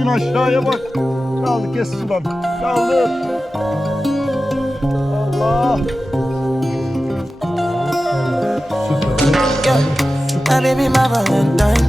Özgün aşağıya bak. Kaldı kes sudan. Kaldır. Allah. My baby, my Valentine.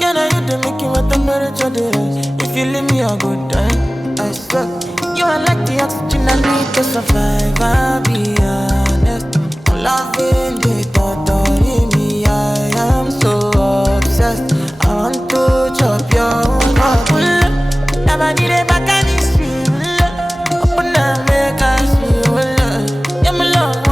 Can I hit the make you what temperature there is? If you leave me a good time, I swear. You are like the oxygen I need to survive.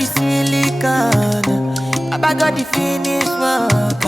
İs silicon. I got the finish work.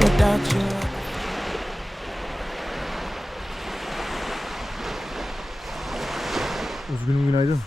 Without you. Özgün'üm günaydın.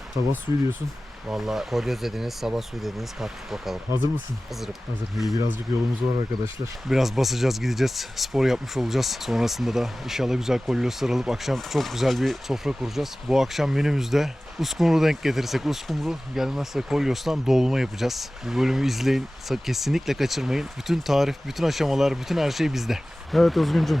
Sabah suyu diyorsun. Valla kolyoz dediniz, sabah suyu dediniz, kalktık bakalım. Hazır mısın? Hazırım. Hazır. İyi birazcık yolumuz var arkadaşlar. Biraz basacağız gideceğiz. Spor yapmış olacağız. Sonrasında da inşallah güzel kolyoslar alıp akşam çok güzel bir sofra kuracağız. Bu akşam menümüzde uskumru denk getirirsek uskumru gelmezse kolyostan dolma yapacağız. Bu bölümü izleyin. Kesinlikle kaçırmayın. Bütün tarif, bütün aşamalar, bütün her şey bizde. Evet Özgüncüm.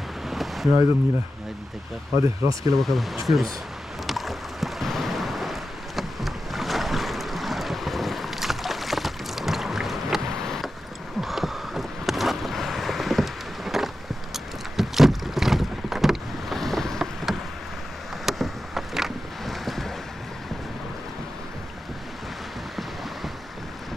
Günaydın yine. Günaydın tekrar. Hadi rastgele bakalım. Çıkıyoruz. Evet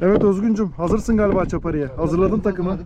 Özgüncüm hazırsın galiba Çapari'ye. Hazırladın takımı.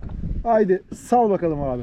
Haydi sal bakalım abi.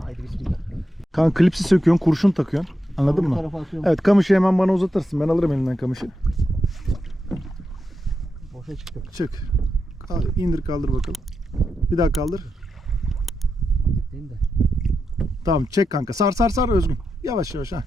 Haydi bismillah. Kan klipsi söküyorsun, kurşun takıyorsun. Anladın mı? Evet kamışı hemen bana uzatırsın. Ben alırım elinden kamışı. Boşa çıktım. Çık. Kal- indir kaldır bakalım. Bir daha kaldır. Tamam çek kanka. Sar sar sar Özgün. Yavaş yavaş ha.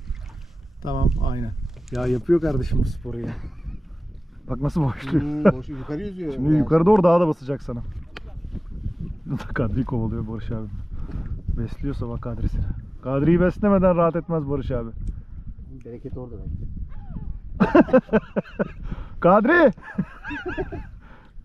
Tamam aynen. Ya yapıyor kardeşim bu sporu ya. Bak nasıl boşluyor. Boşu yukarı yüzüyor. Şimdi yukarı doğru daha da basacak sana. Kadri'yi kovalıyor Barış abi. Besliyorsa bak Kadri'sini. Kadri'yi beslemeden rahat etmez Barış abi. Bereket orada belki. Kadri!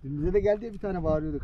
Dün bize de geldi ya bir tane bağırıyorduk.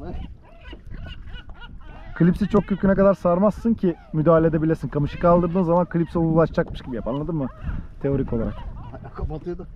Bak. Klipsi çok köküne kadar sarmazsın ki müdahale edebilesin. Kamışı kaldırdığın zaman klipse ulaşacakmış gibi yap. Anladın mı? Teorik olarak. Kapatıyordu.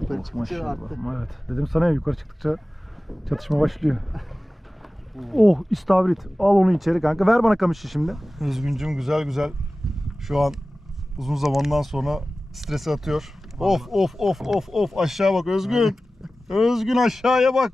Yukarı çıktıkça Maşallah. arttı. Evet. Dedim sana ya yukarı çıktıkça çatışma başlıyor. oh istavrit. Al onu içeri kanka. Ver bana kamışı şimdi. Özgüncüm güzel güzel. Şu an uzun zamandan sonra stresi atıyor. Of of of of of aşağı bak Özgün. Özgün aşağıya bak.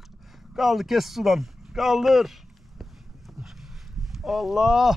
Kaldı kes sudan. Kaldır. Allah.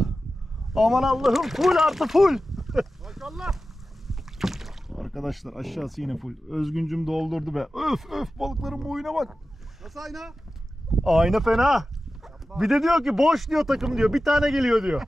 Aman Allah'ım full artı full. Maşallah. Arkadaşlar aşağısı yine full. Özgüncüm doldurdu be. Öf öf balıkların boyuna bak. Nasıl ayna? Ayna fena. Bir de diyor ki boş diyor takım diyor. Bir tane geliyor diyor.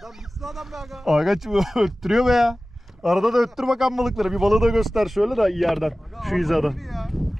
Adam güçlü adam be aga. Agaç öttürüyor be ya. Arada da öttür bakan balıkları. Bir balığı da göster şöyle de yerden. Şu hizadan.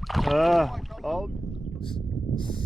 Ha, al.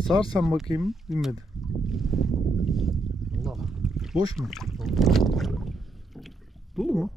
Sar sen bakayım. Bilmedi. Allah. Boş mu? Dolu mu?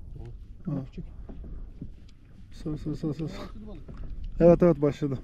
Ha. Sar sar sar sar. Evet evet başladı.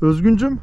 Özgüncüm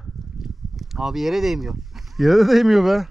Abi yere değmiyor. yere değmiyor be.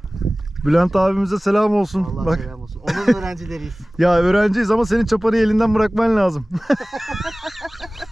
Bülent abimize selam olsun. Allah Bak selam olsun. Onun öğrencileriyiz. ya öğrenciyiz ama senin çaparıyı elinden bırakman lazım.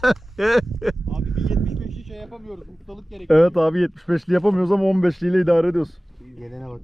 Abi bir 75'i şey yapamıyoruz. Ustalık gerekiyor. evet abi 75'li yapamıyoruz ama 15'li ile idare ediyoruz. Gelene bak.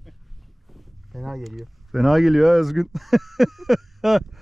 Fena geliyor. Fena geliyor ha Özgün.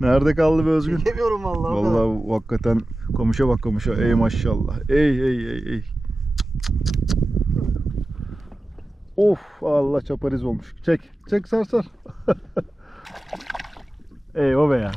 Nerede kaldı be Özgün? Çekemiyorum vallahi. Vallahi hakikaten komşa bak komşa. Ey maşallah. Ey ey ey ey. Of Allah çapariz olmuş. Çek. Çek sar sar. ey o be ya.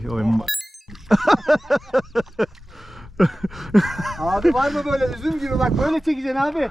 Ey, o em- Abi var mı böyle üzüm gibi bak böyle çekeceksin abi.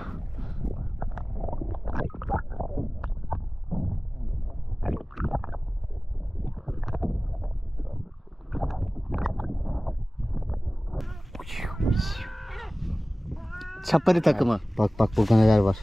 Çapari takımı. Bak bak burada neler var.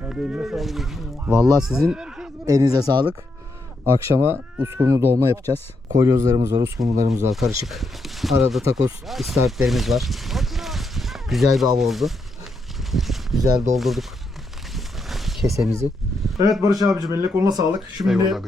Hadi eline sağlık ya. Vallahi sizin elinize sağlık. Akşama uskumru dolma yapacağız. Kolyozlarımız var, uskumrularımız var karışık. Arada takos istavritlerimiz var. Güzel bir av oldu. Güzel doldurduk kesemizi. Evet Barış abicim eline koluna sağlık. Şimdi Eyvallah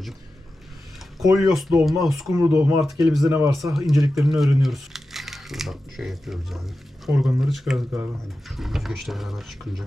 kolyos dolma, uskumru dolma artık elimizde ne varsa inceliklerini öğreniyoruz. Şuradan şey yapıyoruz abi. Organları çıkardık abi. Hani şu yüzgeçle beraber çıkınca.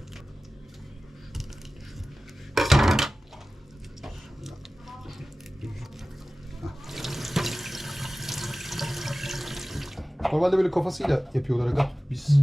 Normalde böyle kafasıyla yapıyorlar aga. Biz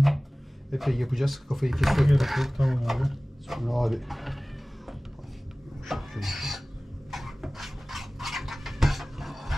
epey yapacağız. Kafayı kestik. Gerek yok tamam abi. Sonra abi.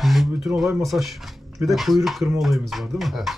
Şimdi bütün olay masaj. Bir de kuyruk kırma olayımız var değil mi? Evet.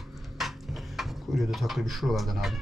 Kuyruğu da takribi şuralardan abi.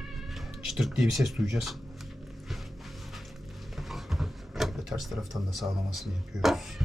Çıtırt diye bir ses duyacağız. Böyle ters taraftan da sağlamasını yapıyoruz.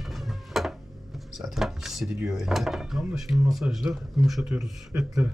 Zaten hissediliyor elde. Tamam da şimdi masajla yumuşatıyoruz etleri.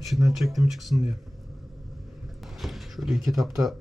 İçinden çekti mi çıksın diye. Şöyle ilk etapta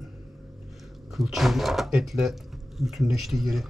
kılçığın etle bütünleştiği yeri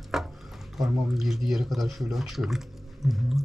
parmağımın girdiği yere kadar şöyle açıyorum. Hı hı.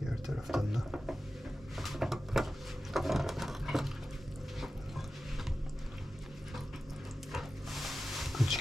Diğer taraftan da.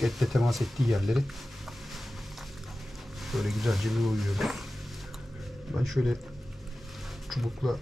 Etle temas ettiği yerleri böyle güzelce uyuyoruz. Ben şöyle çubukla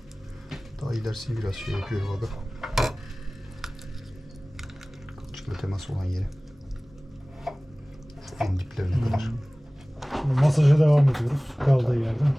daha ilerisini biraz şey yapıyorum aga. Kılçıkla temas olan yeri. Şu en diplerine kadar. Şimdi masaja devam ediyoruz. Kaldığı yerden.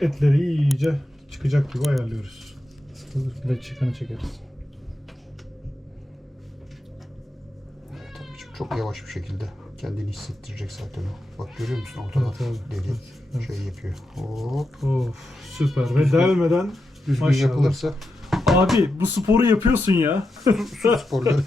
Etleri iyice çıkacak gibi ayarlıyoruz. Bir de çıkanı çekeriz. Çok- yavaş bir şekilde kendini hissettirecek zaten o. Bak görüyor musun ortada Evet, evet, deli evet, evet. şey yapıyor. Hop. Of süper ve delmeden Düzgün Maşallah. yapılırsa Abi bu sporu yapıyorsun ya. su sporları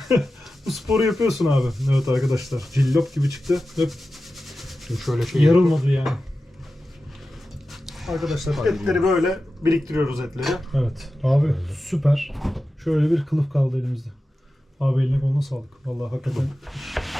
bu sporu yapıyorsun abi. Evet arkadaşlar. Cillop gibi çıktı. Hep şöyle şey yarılmadı yani. Arkadaşlar Hadi etleri böyle biriktiriyoruz etleri. Evet. Abi süper. Şöyle bir kılıf kaldı elimizde. Abi eline koluna sağlık. Vallahi hakikaten.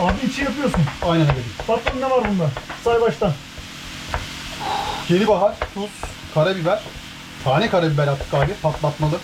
Abi içi yapıyorsun. Aynen öyle. Patron ne var bunda? Say baştan. Yeni bahar, tuz, karabiber. Tane karabiber attık abi. Patlatmalı.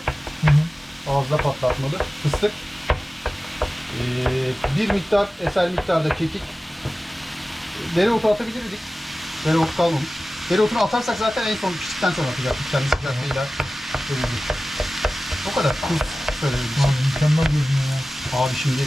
Ağızda patlatmalı. Fıstık. Ee, bir miktar, eser miktarda kekik. Dereotu atabilirdik. Dereotu kalmamış. Dereotunu atarsak zaten en son piştikten sonra atacaktık. Kendi sıcaklığıyla. Öyle değil. O kadar. Tuz söyleyebiliriz. Abi mükemmel görünüyor ya. Abi şimdi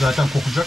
zaten kokacak.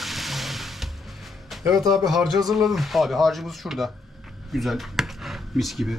Evet abi harcı hazırladın. Abi harcımız şurada. Güzel. Mis gibi.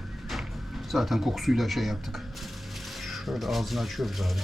Zaten kokusuyla şey yaptık. Şöyle ağzını açıyoruz abi.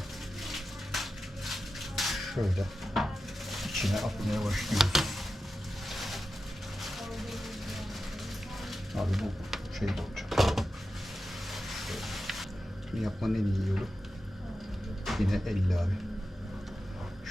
Şöyle. içine atmaya başlıyoruz. Abi bu şey de olacak. Şunu yapmanın en iyi yolu. Yine elle abi.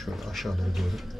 Şöyle aşağılara doğru.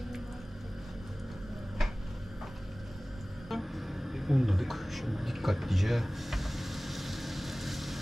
unladık. Şimdi dikkatlice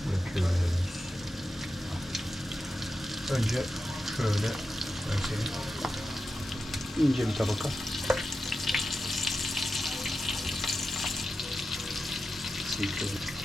bırakıyoruz. Önce şöyle ben ince bir tabaka silkeledim.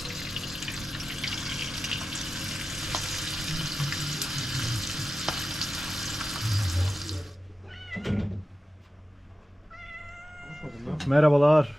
Merhabalar.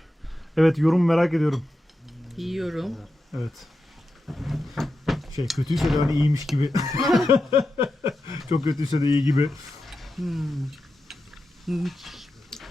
Evet yorum merak ediyorum. Yiyorum. Evet. Şey kötüyse de hani iyiymiş gibi. Çok kötüyse de iyi gibi.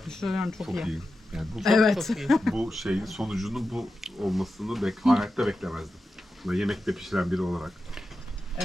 Müşterilerim çok, Çok iyi. iyi. Yani bu, Evet. Çok iyi. bu şeyin sonucunun bu olmasını bek hayatta beklemezdim. Ve yemekte pişiren biri olarak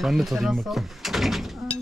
Ben de tadayım bakayım.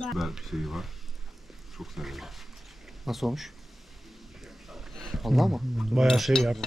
böyle bir şeyi var. Çok severim. Nasıl olmuş? Allah mı? Bayağı şey yap.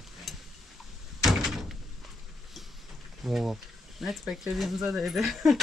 Bravo. Net beklediğimize değdi.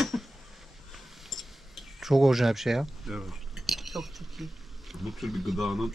Çok orijinal bir şey ya. Evet. çok çok iyi. Bu tür bir gıdanın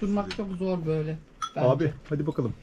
Durmak çok zor böyle. bence. Abi hadi bakalım.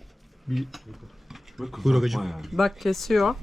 Bir ve kızartma Buyur agacım. yani. Bak kesiyor.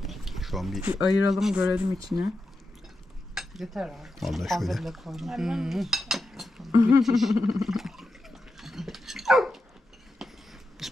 Şu an bir Bir ayıralım görelim içine. Yeter abi. vallahi Fazla şöyle. bile koydum.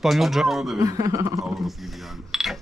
İspanyolca. Bana da verin. Gibi yani.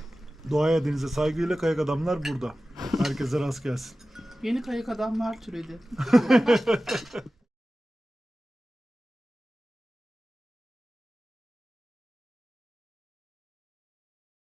Doğaya denize saygıyla kayak adamlar burada. Herkese rast gelsin. Yeni kayık adamlar türedi.